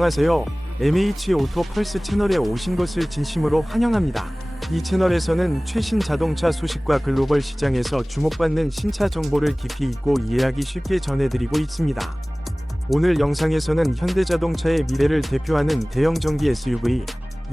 안녕하세요. MH 오토 펄스 채널에 오신 것을 진심으로 환영합니다. 이 채널에서는 최신 자동차 소식과 글로벌 시장에서 주목받는 신차 정보를 깊이 있고 이해하기 쉽게 전해드리고 있습니다. 오늘 영상에서는 현대자동차의 미래를 대표하는 대형 전기 SUV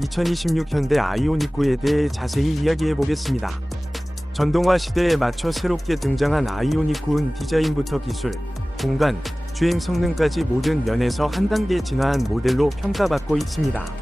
2026 현대 아이오닉9에 대해 자세히 이야기해 보겠습니다. 전동화 시대에 맞춰 새롭게 등장한 아이오닉9은 디자인부터 기술, 공간, 주행 성능까지 모든 면에서 한 단계 진화한 모델로 평가받고 있습니다.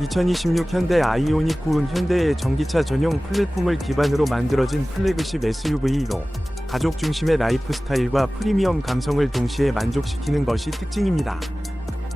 2026 현대 아이오닉 9은 현대의 전기차 전용 플랫폼을 기반으로 만들어진 플래그십 SUV로 가족 중심의 라이프 스타일과 프리미엄 감성을 동시에 만족시키는 것이 특징입니다.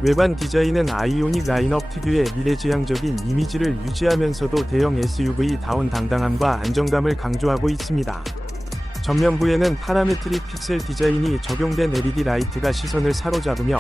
외관 디자인은 아이오닉 라인업 특유의 미래지향적인 이미지를 유지하면서도 대형 SUV다운 당당함과 안정감을 강조하고 있습니다. 전면부에는 파라메트릭 픽셀 디자인이 적용된 LED 라이트가 시선을 사로잡으며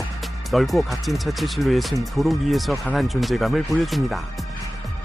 넓고 각진 차체 실루엣은 도로 위에서 강한 존재감을 보여줍니다.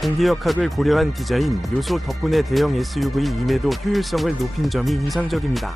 공기역학을 고려한 디자인 요소 덕분에 대형 SUV임에도 효율성을 높인 점이 인상적입니다.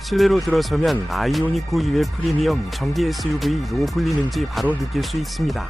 실내로 들어서면 아이오닉 9 이외 프리미엄 전기 SUV로 불리는지 바로 느낄 수 있습니다.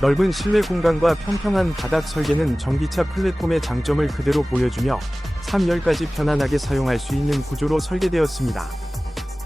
넓은 실내 공간과 평평한 바닥 설계는 전기차 플랫폼의 장점을 그대로 보여주며 3열까지 편안하게 사용할 수 있는 구조로 설계되었습니다.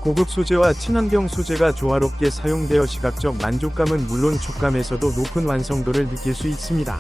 고급 소재와 친환경 소재가 조화롭게 사용되어 시각적 만족감은 물론 촉감에서도 높은 완성도를 느낄 수 있습니다.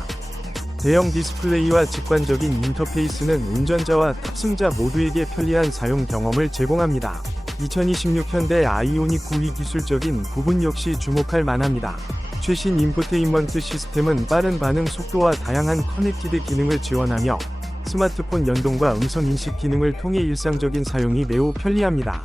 대형 디스플레이와 직관적인 인터페이스는 운전자와 탑승자 모두에게 편리한 사용 경험을 제공합니다. 2026 현대 아이오닉 9위 기술적인 부분 역시 주목할 만합니다. 최신 인포테인먼트 시스템은 빠른 반응 속도와 다양한 커넥티드 기능을 지원하며 스마트폰 연동과 음성 인식 기능을 통해 일상적인 사용이 매우 편리합니다.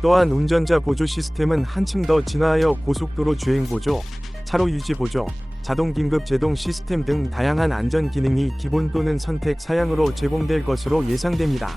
또한 운전자 보조 시스템은 한층 더 진화하여 고속도로 주행 보조, 차로 유지 보조, 자동 긴급 제동 시스템 등 다양한 안전 기능이 기본 또는 선택 사양으로 제공될 것으로 예상됩니다.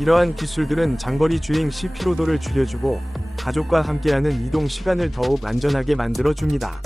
이러한 기술들은 장거리 주행 시 피로도를 줄여주고 가족과 함께하는 이동 시간을 더욱 안전하게 만들어줍니다.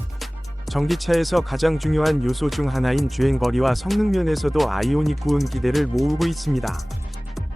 전기차에서 가장 중요한 요소 중 하나인 주행거리와 성능 면에서도 아이오닉 9은 기대를 모으고 있습니다.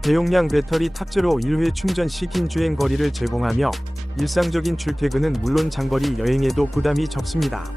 대용량 배터리 탑재로 1회 충전 시긴 주행 거리를 제공하며 일상적인 출퇴근은 물론 장거리 여행에도 부담이 적습니다.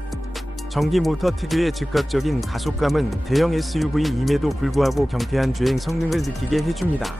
전기 모터 특유의 즉각적인 가속감은 대형 SUV임에도 불구하고 경쾌한 주행 성능을 느끼게 해줍니다.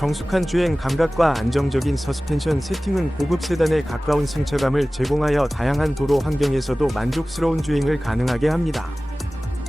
정숙한 주행 감각과 안정적인 서스펜션 세팅은 고급 세단에 가까운 승차감을 제공하여 다양한 도로 환경에서도 만족스러운 주행을 가능하게 합니다.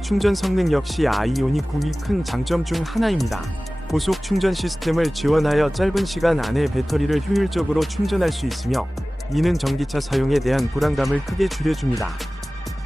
충전 성능 역시 아이오닉 9위 큰 장점 중 하나입니다. 고속 충전 시스템을 지원하여 짧은 시간 안에 배터리를 효율적으로 충전할 수 있으며 이는 전기차 사용에 대한 불안감을 크게 줄여줍니다.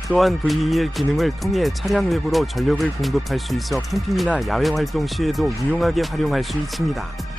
또한 VEL 기능을 통해 차량 외부로 전력을 공급할 수 있어 캠핑이나 야외 활동 시에도 유용하게 활용할 수 있습니다.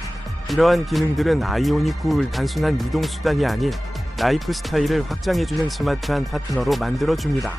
이러한 기능들은 아이오닉 9를 단순한 이동 수단이 아닌 라이프 스타일을 확장해주는 스마트한 파트너로 만들어줍니다.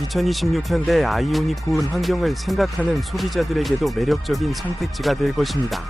2026 현대 아이오닉 9은 환경을 생각하는 소비자들에게도 매력적인 선택지가 될 것입니다.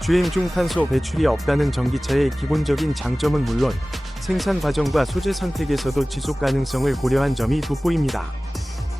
주행 중 탄소 배출이 없다는 전기차의 기본적인 장점은 물론 생산 과정과 소재 선택에서도 지속 가능성을 고려한 점이 돋보입니다.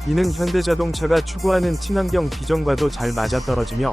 이는 현대자동차가 추구하는 친환경 비전과도 잘 맞아떨어지며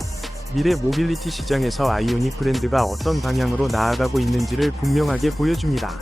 미래 모빌리티 시장에서 아이오닉 브랜드가 어떤 방향으로 나아가고 있는지를 분명하게 보여줍니다.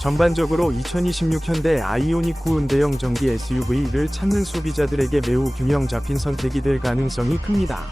전반적으로 2026 현대 아이오닉 9은 대형 전기 SUV를 찾는 소비자들에게 매우 균형 잡힌 선택이 될 가능성이 큽니다.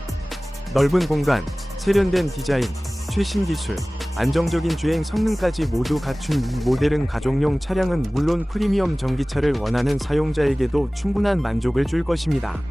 넓은 공간, 세련된 디자인, 최신 기술, 안정적인 주행 성능까지 모두 갖춘 이 모델은 가족용 차량은 물론 프리미엄 전기차를 원하는 사용자에게도 충분한 만족을 줄 것입니다.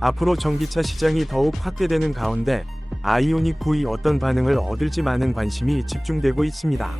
앞으로 전기차 시장이 더욱 확대되는 가운데 아이오닉 9이 어떤 반응을 얻을지 많은 관심이 집중되고 있습니다.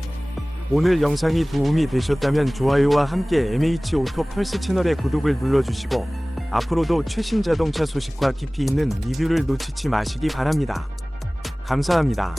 오늘 영상이 도움이 되셨다면 좋아요와 함께 MH 오토 펄스 채널의 구독을 눌러주시고 앞으로도 최신 자동차 소식과 깊이 있는 리뷰를 놓치지 마시기 바랍니다. 감사합니다.